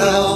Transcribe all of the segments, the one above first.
out.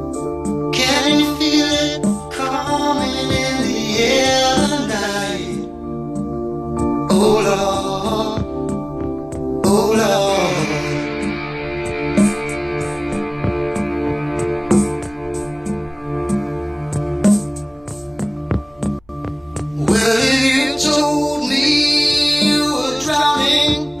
told me you were drowning,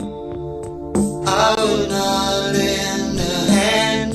I would not lend a hand.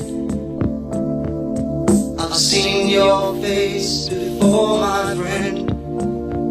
I've seen your face before, my friend,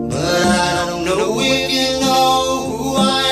but I don't know if you know who I am.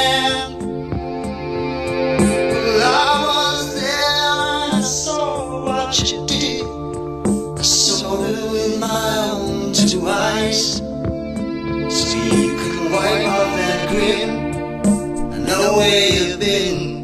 know where you've been.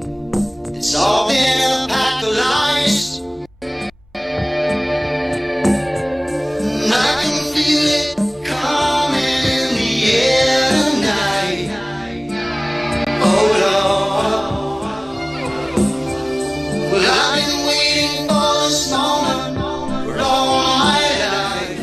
It's all been a pack of lies. And I can feel it coming in the air tonight. Oh Lord. Well, I've been waiting for this moment for all my life.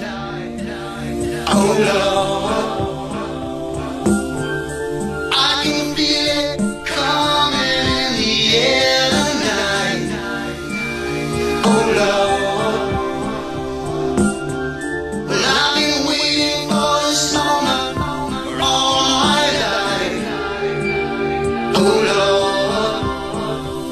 Oh Lord.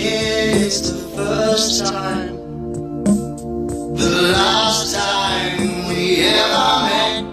it's the first time, the last time we ever met.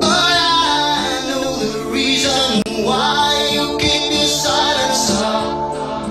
But I know the reason why you keep your silence up.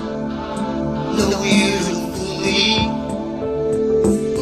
No, you don't fool me.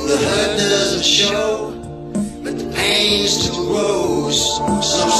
the hurt doesn't show, but the pain still grows. Some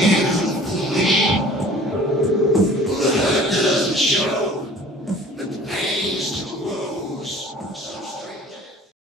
mesmo, mesmo.